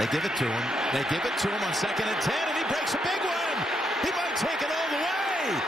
They give it to him. They give it to him on second and ten, and he breaks a big one. He might take it all the way.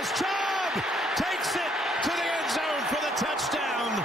As Chubb takes it to the end zone for the touchdown.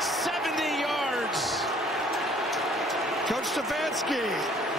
70 yards. Coach Stefanski.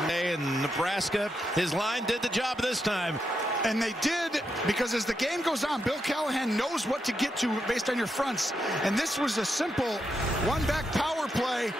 In Nebraska, his line did the job this time. And they did because as the game goes on, Bill Callahan knows what to get to based on your fronts. And this was a simple one back power play.